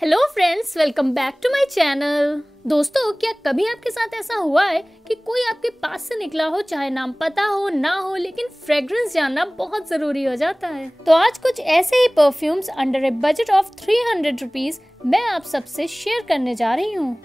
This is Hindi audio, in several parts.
Hello friends welcome back to my channel दोस्तों, क्या कभी आपके साथ ऐसा हुआ है कि कोई आपके पास से निकला हो, चाहे नाम पता हो, ना हो, लेकिन फ्रेग्रेंस जानना बहुत ज़रूरी हो जाता है? तो आज कुछ ऐसे ही perfumes under a budget of three hundred rupees मैं आप सबसे शेयर करने जा रही हूँ।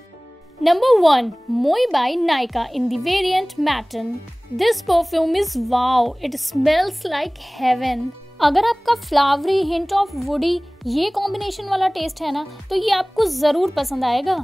Number one Moi by Nykaa in the matin this perfume is wow it smells like heaven अगर आपका फ्लावरी हिंट ऑफ़ वुडी ये कॉम्बिनेशन वाला टेस्ट है ना तो ये आपको ज़रूर पसंद आएगा।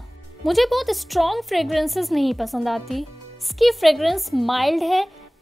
मुझे बहुत स्ट्रॉन्ग फ्रेग्रेंसेस नहीं पसंद आती। इसकी फ्रेग्रेंस माइल्ड है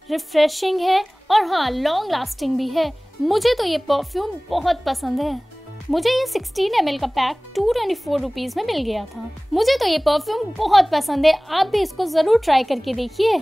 रिफ्रेशिंग है और हाँ लॉन्ग लास्टिंग भी है। मुझे तो ये परफ्यूम बहुत पसंद है। मुझे ये 16 एम का pack two twenty four rupees में मिल गया था। मुझे तो ये परफ्यूम बहुत पसंद है। आप भी इसको ज़रूर ट्राई करके देखिए।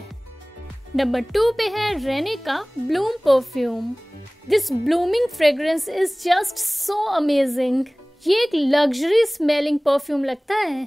नंबर टू पे है रेने का Bloom perfume this blooming fragrance is just so amazing ये एक लग्जरी स्मेलिंग परफ्यूम लगता है.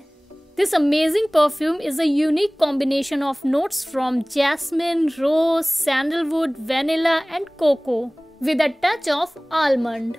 This amazing perfume is a unique combination of notes from jasmine rose sandalwood vanilla and cocoa with a touch of almond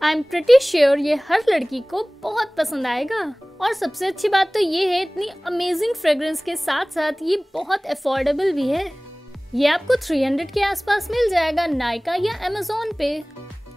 I am pretty sure ये हर लड़की को बहुत पसंद आएगा। और सबसे अच्छी बात तो ये है, इतनी अमेजिंग फ्रेग्रेंस के साथ साथ ये बहुत अफोर्डेबल भी है। ये आपको 300 के आसपास मिल जाएगा नाइका या अमेजोन पे।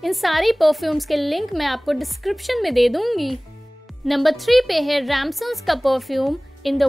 इन सारी परफ्यूम्स के लिंक मैं आपको डिस्क्रिप्शन में दे दूँगी। नंबर थ्री पे है रैमसन्स का perfume in the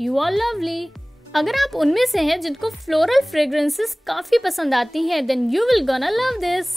you are lovely अगर आप उनमें से हैं जिनको फ्लोरल फ्रेग्रेंसेस काफ़ी पसंद आती हैं then you will gonna love this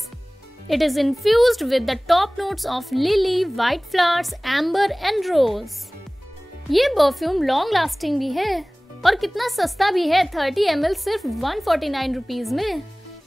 it is infused with the top notes of lily white flowers amber and rose ये परफ्यूम लॉन्ग लास्टिंग भी है। और कितना सस्ता भी है, थर्टी एम सिर्फ़ वन फोर्टी में।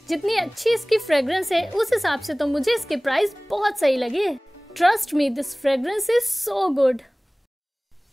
जितनी अच्छी इसकी फ्रेग्रेंस है, उस हिसाब से तो मुझे इसके प्राइस बहुत सही लगे। Trust me this fragrance is so good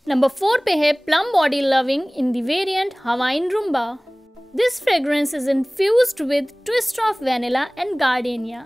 number four पे है plum body loving in the variant Hawaiian rumba this fragrance is infused with twist of vanilla and gardenia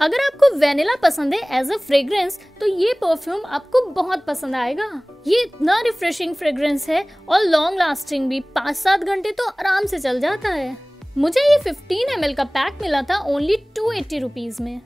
अगर आपको वेनिला पसंद है एज अ फ्रेग्रेंस तो ये परफ्यूम आपको बहुत पसंद आएगा। ये इतना रिफ्रेशिंग फ्रेग्रेंस है और लॉन्ग लास्टिंग भी पाँच सात घंटे तो आराम से चल जाता है। मुझे ये 15 एम का पैक मिला था ओनली टू एट्टी रुपीज़ में।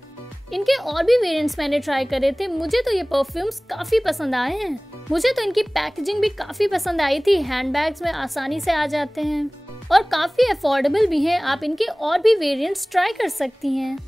इनके और भी वेरिएंट्स मैंने ट्राई करे थे, मुझे तो ये परफ्यूम्स काफ़ी पसंद आए हैं। मुझे तो इनकी पैकेजिंग भी काफ़ी पसंद आई थी हैंड बैग्स में आसानी से आ जाते हैं। और काफ़ी अफोर्डेबल भी हैं, आप इनके और भी वेरिएंट्स ट्राई कर सकती हैं।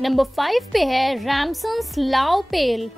नंबर फाइव पे है रैमसन्स लाव पेल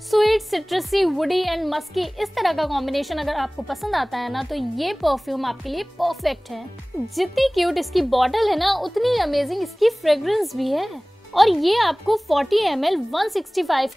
sweet citrusy woody and musky इस तरह का कॉम्बिनेशन अगर आपको पसंद आता है ना तो ये परफ्यूम आपके लिए परफेक्ट है। जितनी क्यूट इसकी बॉटल है ना, उतनी अमेजिंग इसकी फ्रेग्रेंस भी है। और ये आपको 40 एम एल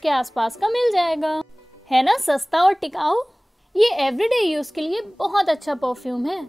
के आसपास का मिल जाएगा। है ना, सस्ता और टिकाऊ? ये एवरीडे यूज़ के लिए बहुत अच्छा परफ्यूम है।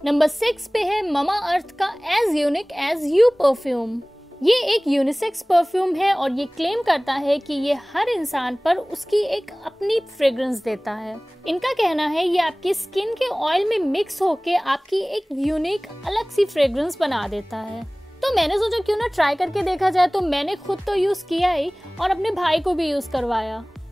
नंबर सिक्स पे है ममा अर्थ का as unique as you perfume ये एक यूनिसेक्स परफ्यूम है और ये क्लेम करता है कि ये हर इंसान पर उसकी एक अपनी फ्रेग्रेंस देता है। इनका कहना है, ये आपकी स्किन के ऑयल में मिक्स होके आपकी एक यूनिक अलग सी फ्रेग्रेंस बना देता है। तो मैंने सोचा, क्यों ना ट्राई करके देखा जाए? तो मैंने खुद तो यूज़ किया ही और अपने भाई को भी यूज़ करवाया।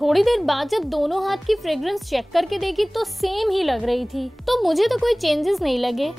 थोड़ी देर बाद जब दोनों हाथ की फ्रेग्रेंस चेक करके देखी तो सेम ही लग रही थी। तो मुझे तो कोई चेंजेस नहीं लगे।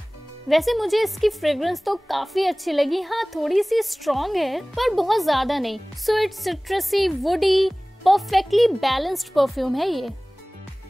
वैसे मुझे इसकी फ्रेग्रेंस तो काफ़ी अच्छी लगी। हाँ थोड़ी सी स्ट्रॉन्ग है, पर बहुत ज़्यादा नहीं। So it's citrusy woody perfectly balanced perfume है ये।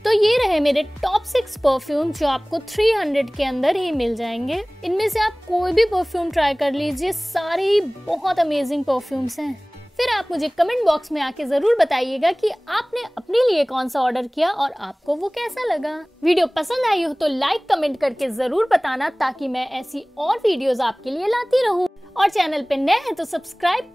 तो ये रहे मेरे टॉप सिक्स परफ्यूम जो आपको 300 के अंदर ही मिल जाएँगे। इनमें से आप कोई भी परफ्यूम ट्राई कर लीजिए, सारे ही बहुत अमेजिंग परफ्यूम्स हैं। फिर आप मुझे कमेंट बॉक्स में आके ज़रूर बताइएगा कि आपने अपने लिए कौन सा ऑर्डर किया और आपको वो कैसा लगा वीडियो पसंद आई हो तो लाइक कमेंट करके ज़रूर बताना ताकि मैं ऐसी और वीडियोस आपके लिए लाती रहूँ और चैनल पे नए हैं तो सब्सक्राइब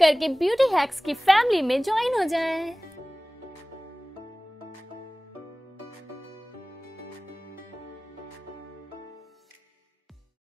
करके ब्यूटी हैक्स की फैमिली में ज्वाइन हो जाएँ।